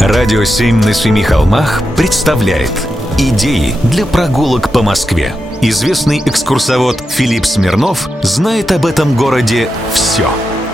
Радио «Семь на семи холмах» представляет Идеи для прогулок по Москве. Известный экскурсовод Филипп Смирнов знает об этом городе все.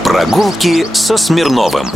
Прогулки со Смирновым.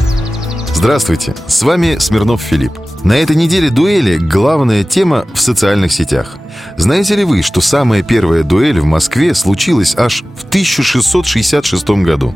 Здравствуйте, с вами Смирнов Филипп. На этой неделе дуэли главная тема в социальных сетях. Знаете ли вы, что самая первая дуэль в Москве случилась аж в 1666 году?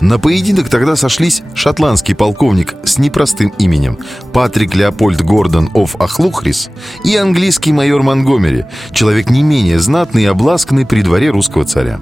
На поединок тогда сошлись шотландский полковник с непростым именем Патрик Леопольд Гордон оф Ахлухрис и английский майор Монгомери, человек не менее знатный и обласканный при дворе русского царя.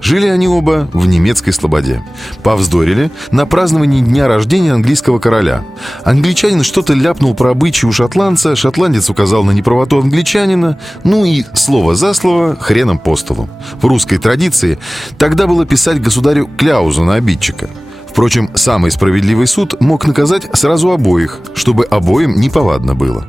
Жили они оба в немецкой слободе. Повздорили на праздновании дня рождения английского короля. Англичанин что-то ляпнул про обычаи у шотландца, шотландец указал на неправоту англичанина, ну и слово за слово хреном по столу. В русской традиции тогда было писать государю кляузу на обидчика. Впрочем, самый справедливый суд мог наказать сразу обоих, чтобы обоим неповадно было.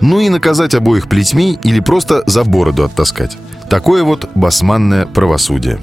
Ну и наказать обоих плетьми или просто за бороду оттаскать. Такое вот басманное правосудие.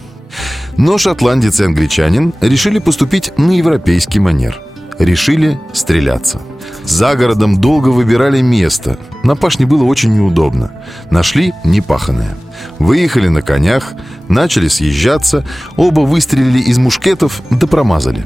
Но шотландец и англичанин решили поступить на европейский манер. Решили стреляться. За городом долго выбирали место. На пашне было очень неудобно. Нашли непаханное. Выехали на конях, начали съезжаться, оба выстрелили из мушкетов, да промазали.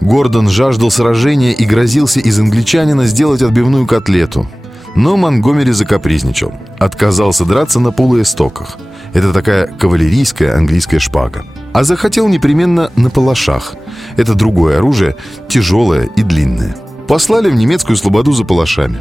Гордон жаждал сражения и грозился из англичанина сделать отбивную котлету. Но Монгомери закапризничал. Отказался драться на полуэстоках. Это такая кавалерийская английская шпага. А захотел непременно на палашах. Это другое оружие, тяжелое и длинное. Послали в немецкую слободу за палашами.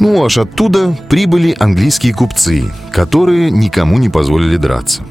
Ну, аж оттуда прибыли английские купцы, которые никому не позволили драться.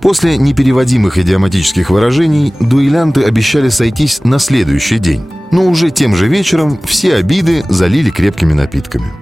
После непереводимых идиоматических выражений дуэлянты обещали сойтись на следующий день. Но уже тем же вечером все обиды залили крепкими напитками.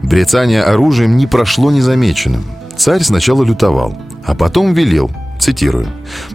Брецание оружием не прошло незамеченным. Царь сначала лютовал, а потом велел – цитирую,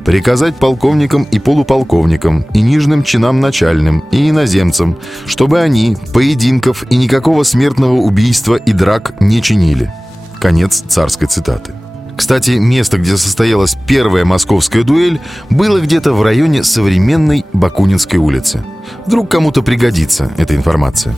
«приказать полковникам и полуполковникам, и нижним чинам начальным, и иноземцам, чтобы они поединков и никакого смертного убийства и драк не чинили». Конец царской цитаты. Кстати, место, где состоялась первая московская дуэль, было где-то в районе современной Бакунинской улицы. Вдруг кому-то пригодится эта информация.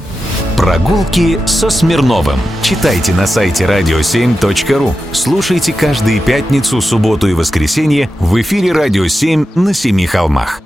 Прогулки со Смирновым. Читайте на сайте radio7.ru. Слушайте каждые пятницу, субботу и воскресенье в эфире «Радио 7» на Семи холмах.